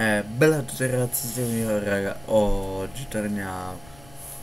Eh, bella a tutti ragazzi, siamo io raga, oggi torniamo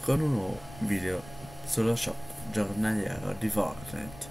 con un nuovo video sullo shop giornaliero di Fortnite.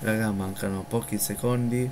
Raga, mancano pochi secondi,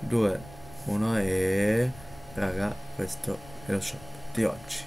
2, 1 e... Raga, questo è lo shop di oggi.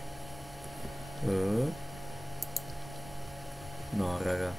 Uh. No raga,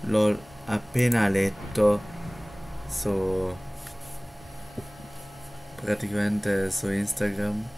l'ho appena letto su... praticamente su Instagram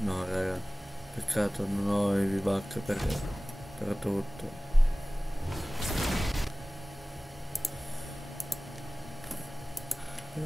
No raga, peccato non ho i V-Buck per, per tutto.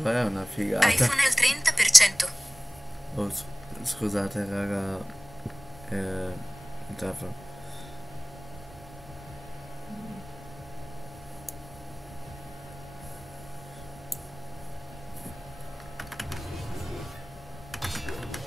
Però è una figata. iPhone al 30%. Oh, scusate raga, eh, telefono.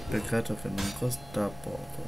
Peccato che non costa poco.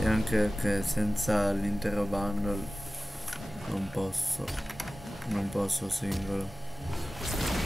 E anche che senza l'intero bundle non posso, non posso singolo.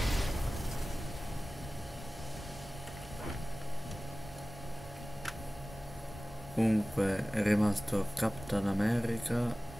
Comunque è rimasto Captain America.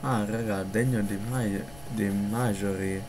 Ah raga degno di, mai di Majory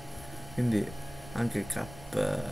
quindi anche Cap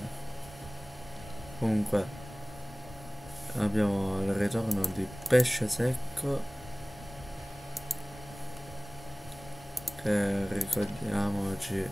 comunque abbiamo il ritorno di pesce secco che ricordiamoci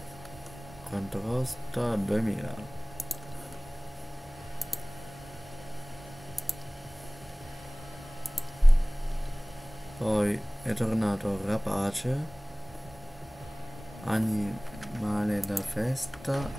quanto costa? 2000 Poi è tornato rapace, animale da festa,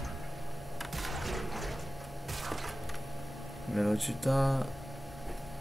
velocità,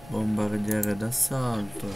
bombardiere d'assalto,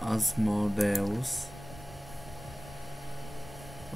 Asmodeus,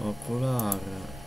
oculare,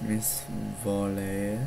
Miss Volley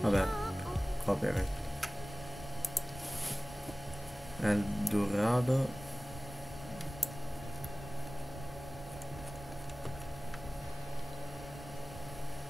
Vabbè, copyright. El Dorado.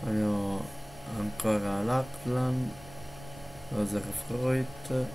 Abbiamo ancora Lapland, Roserfreut,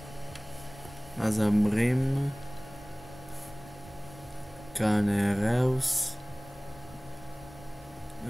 Asambrim, Cane Reus.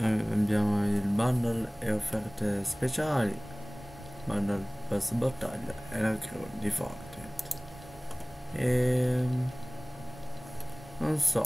Abbiamo il bundle e offerte speciali bundle pass battaglia e la crew di Fortnite e non so.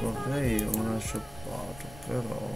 Vorrei una shoppata però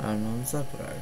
ah, non saprei.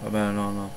Vabbè no no.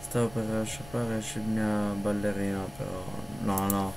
Stavo per shoppare scimmia ballerina però no no.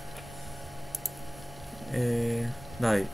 E dai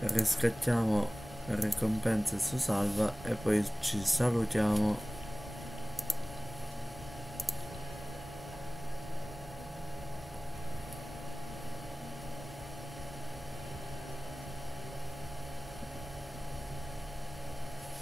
riscattiamo ricompense su salva e poi ci salutiamo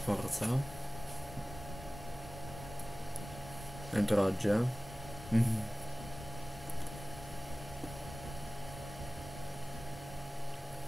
forza. Entro oggi eh? Mm -hmm.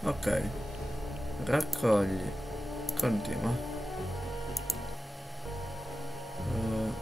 ok. Raccogli. Continua. Uh,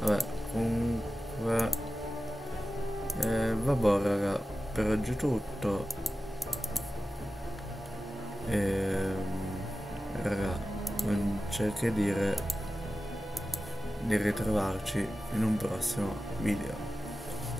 vabbè comunque eh, vabbè raga. Per oggi tutto. E c'è che dire di ritrovarci in un prossimo video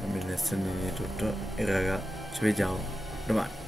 combinazioni di tutto e raga ci vediamo domani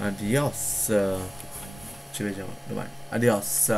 Adios. Ci vediamo domani. Adios.